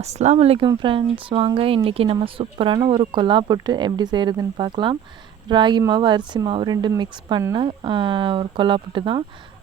அஸ்லாம் வலைக்கம் ஃப்ரெண்ட்ஸ் வாங்க இன்றைக்கி நம்ம சூப்பரான ஒரு கொலா போட்டு எப்படி செய்கிறதுன்னு பார்க்கலாம். ராகி மாவு அரிசி மாவு ரெண்டும் மிக்ஸ் பண்ண ஒரு கொலா புட்டு தான்.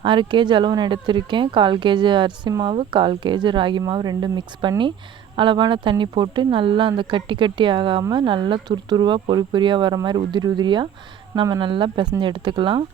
அரை கேஜி அளவு நான் எடுத்திருக்கேன். கால் கேஜி அரிசி மாவு கால் கேஜி ராகி மாவு ரெண்டும் மிக்ஸ் பண்ணி அளவான தண்ணி போட்டு நல்லா அந்த கட்டி கட்டி ஆகாமல் நல்லா துரு துருவாக பொறி பொரியாக வர மாதிரி உதிரி உதிரியாக நம்ம நல்லா பிசைஞ்சு எடுத்துக்கலாம்.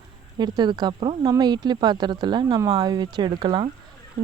எடுத்ததுக்கப்புறம் நம்ம இட்லி பாத்திரத்தில் நம்ம ஆவி வச்சு எடுக்கலாம்.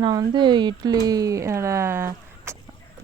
நான் வந்து இட்லி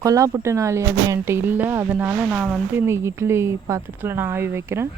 கொல்லா புட்டு நாளி அது என்கிட்ட இல்லை. அதனால் நான் வந்து இந்த இட்லி பாத்திரத்தில் நான் ஆவி வைக்கிறேன்.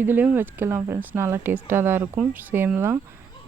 இதுலேயும் வைக்கலாம் ஃப்ரெண்ட்ஸ் நல்லா டேஸ்ட்டாக தான் இருக்கும். சேம் தான்.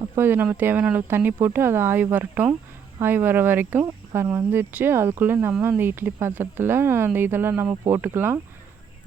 அப்போ இது நம்ம தேவையான அளவு தண்ணி போட்டு அதை ஆவி வரட்டும். ஆவி வர வரைக்கும் பாருங்கள் வந்துடுச்சு அதுக்குள்ளே நம்ம அந்த இட்லி பாத்திரத்தில் அந்த இதெல்லாம் நம்ம போட்டுக்கலாம்.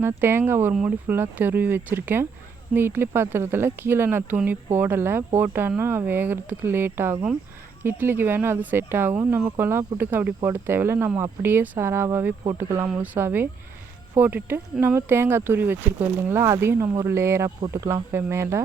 நான் தேங்காய் ஒரு மூடி ஃபுல்லாக தெருவி வச்சுருக்கேன். இந்த இட்லி பாத்திரத்தில் கீழே நான் துணி போடலை. போட்டோன்னா வேகிறதுக்கு லேட் ஆகும். இட்லிக்கு வேணால் அது செட் ஆகும். நம்ம கொலா புட்டுக்கு அப்படி போட தேவையில்ல. நம்ம அப்படியே சாராவாகவே போட்டுக்கலாம் முழுசாகவே போட்டுட்டு நம்ம தேங்காய் துருவி வச்சுருக்கோம் இல்லைங்களா? அதையும் நம்ம ஒரு லேயராக போட்டுக்கலாம் மேலே.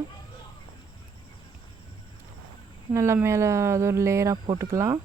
நல்லா மேலே அது ஒரு லேயராக போட்டுக்கலாம்.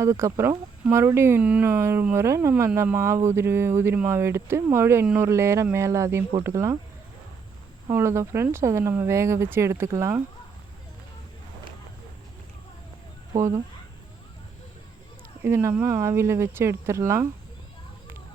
அதுக்கப்புறம் மறுபடியும் இன்னொரு முறை நம்ம அந்த மாவு உதிரி உதிரி மாவு எடுத்து மறுபடியும் இன்னொரு லேயராக மேலே அதையும் போட்டுக்கலாம். அவ்வளோதான் ஃப்ரெண்ட்ஸ் அதை நம்ம வேக வச்சு எடுத்துக்கலாம். போதும். இது நம்ம ஆவியில் வச்சு எடுத்துடலாம்.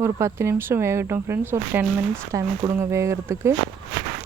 ஒரு பத்து நிமிஷம் வேகட்டும் ஃப்ரெண்ட்ஸ் ஒரு டென் மினிட்ஸ் டைம் கொடுங்க வேகிறதுக்கு.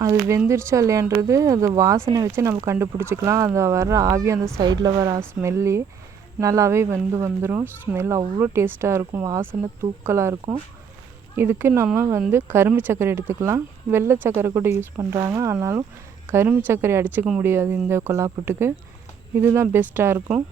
அது வெந்துருச்சா இல்லையான்றது அது வாசனை வச்சு நம்ம கண்டுபிடிச்சிக்கலாம். அந்த வர ஆவி அந்த சைடில் வர ஸ்மெல்லி நல்லாவே வெந்து வந்துடும் ஸ்மெல் அவ்வளோ டேஸ்ட்டாக இருக்கும். வாசனை தூக்கலாக இருக்கும். இதுக்கு நம்ம வந்து கரும்பு சர்க்கரை எடுத்துக்கலாம். வெள்ளை சர்க்கரை கூட யூஸ் பண்ணுறாங்க ஆனாலும் கரும்பு சர்க்கரை அடிச்சிக்க முடியாது இந்த கொல்லாப்புட்டுக்கு. இதுதான் பெஸ்ட்டாக இருக்கும்.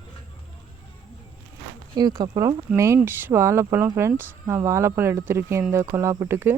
இதுக்கப்புறம் மெயின் டிஷ் வாழைப்பழம் ஃப்ரெண்ட்ஸ் நான் வாழைப்பழம் எடுத்திருக்கேன் இந்த கொல்லாப்புட்டுக்கு.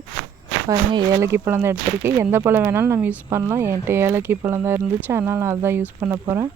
பாருங்கள் ஏலக்கி பழம் தான் எடுத்திருக்கேன். எந்த பழம் வேணாலும் நம்ம யூஸ் பண்ணலாம். என்கிட்ட ஏலக்கி பழம் தான் இருந்துச்சு. அதனால் நான் அதுதான் யூஸ் பண்ண போகிறேன்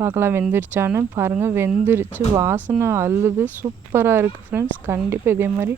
பார்க்கலாம் வெந்துருச்சான்னு. பாருங்கள் வெந்துருச்சு. வாசனை அள்ளுது சூப்பராக இருக்குது ஃப்ரெண்ட்ஸ் கண்டிப்பாக இதே மாதிரி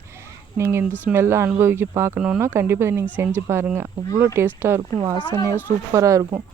நீங்கள் இந்த ஸ்மெல்லை அனுபவிக்க பார்க்கணுன்னா கண்டிப்பாக இதை நீங்கள் செஞ்சு பாருங்கள் அவ்வளோ டேஸ்ட்டாக இருக்கும். வாசனையாக சூப்பராக இருக்கும்.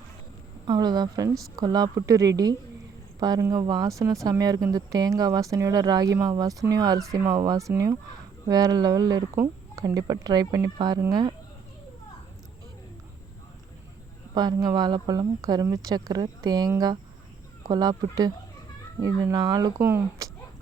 அவ்வளோதான் ஃப்ரெண்ட்ஸ் கொல்லாப்புட்டு ரெடி பாருங்கள் வாசனை செம்மையாக இருக்குது இந்த தேங்காய் வாசனையோட ராகி மாவு வாசனையும் அரிசி மாவு வாசனையும் வேறு லெவலில் இருக்கும். கண்டிப்பாக ட்ரை பண்ணி பாருங்கள் பாருங்கள் வாழைப்பழம் கரும்பு சக்கரை தேங்காய் கொலாப்புட்டு. இது நாளுக்கும்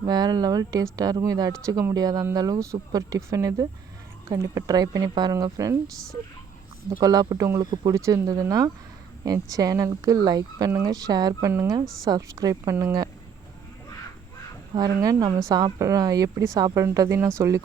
வேறு லெவல் டேஸ்ட்டாக இருக்கும். இதை அடிச்சுக்க முடியாது. அந்தளவுக்கு சூப்பர் டிஃபன் இது. கண்டிப்பாக ட்ரை பண்ணி பாருங்கள் ஃப்ரெண்ட்ஸ் இந்த கொல்லாப்புட்டு உங்களுக்கு பிடிச்சிருந்ததுன்னா என் சேனலுக்கு லைக் பண்ணுங்கள் ஷேர் பண்ணுங்கள் சப்ஸ்கிரைப் பண்ணுங்கள் பாருங்கள் நம்ம சாப்பிட்ற எப்படி சாப்பிட்றதையும் நான் சொல்லி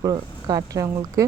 காட்டுறேன் உங்களுக்கு.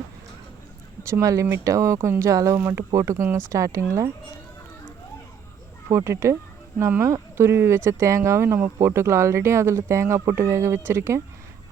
சும்மா லிமிட்டாக கொஞ்சம் அளவு மட்டும் போட்டுக்கோங்க ஸ்டார்டிங்கில் போட்டுட்டு நம்ம துருவி வச்ச தேங்காயும் நம்ம போட்டுக்கலாம். ஆல்ரெடி அதில் தேங்காய் போட்டு வேக வச்சுருக்கேன்.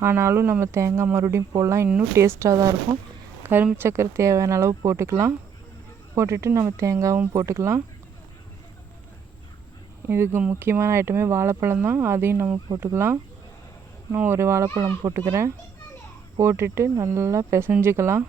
ஆனாலும் நம்ம தேங்காய் மறுபடியும் போடலாம். இன்னும் டேஸ்ட்டாக தான் இருக்கும். கரும்பு சக்கரை தேவையான அளவு போட்டுக்கலாம். போட்டுட்டு நம்ம தேங்காயும் போட்டுக்கலாம். இதுக்கு முக்கியமான ஐட்டமே வாழைப்பழம் தான். அதையும் நம்ம போட்டுக்கலாம். நான் ஒரு வாழைப்பழம் போட்டுக்கிறேன். போட்டுட்டு நல்லா பிசைஞ்சிக்கலாம்.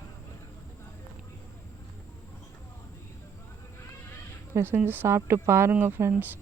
பிசைஞ்சு சாப்பிட்டு பாருங்கள் ஃப்ரெண்ட்ஸ்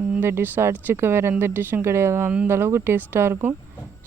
இந்த டிஷ் அடிச்சுக்க வேறு எந்த டிஷ்ஷும் கிடையாது. அந்தளவுக்கு டேஸ்ட்டாக இருக்கும்.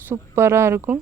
சூப்பராக இருக்கும்.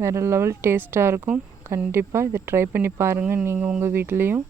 வேறு லெவல் டேஸ்ட்டாக இருக்கும். கண்டிப்பாக இதை ட்ரை பண்ணி பாருங்கள் நீங்கள் உங்கள் வீட்லேயும்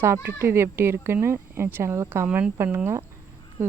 சாப்பிட்டுட்டு இது எப்படி இருக்குன்னு என் சேனலில் கமெண்ட் பண்ணுங்கள்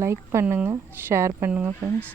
லைக் பண்ணுங்கள் ஷேர் பண்ணுங்கள் ஃப்ரெண்ட்ஸ்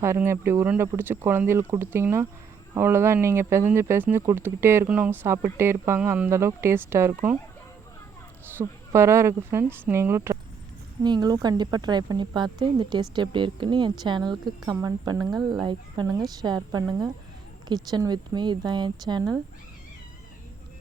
பாருங்கள் இப்படி உருண்டை பிடிச்சி குழந்தைகளுக்கு கொடுத்தீங்கன்னா அவ்வளோதான் நீங்கள் பிசைஞ்சு பிசைஞ்சு கொடுத்துக்கிட்டே இருக்கணும். அவங்க சாப்பிட்டே இருப்பாங்க. அந்தளவுக்கு டேஸ்ட்டாக இருக்கும். சூப்பராக இருக்குது ஃப்ரெண்ட்ஸ் நீங்களும் ட்ரை நீங்களும் கண்டிப்பாக ட்ரை பண்ணி பார்த்து இந்த டேஸ்ட் எப்படி இருக்குன்னு என் சேனலுக்கு கமெண்ட் பண்ணுங்கள் லைக் பண்ணுங்கள் ஷேர் பண்ணுங்கள் கிச்சன் வித் மீ இதுதான் என் சேனல்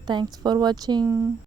thanks for watching.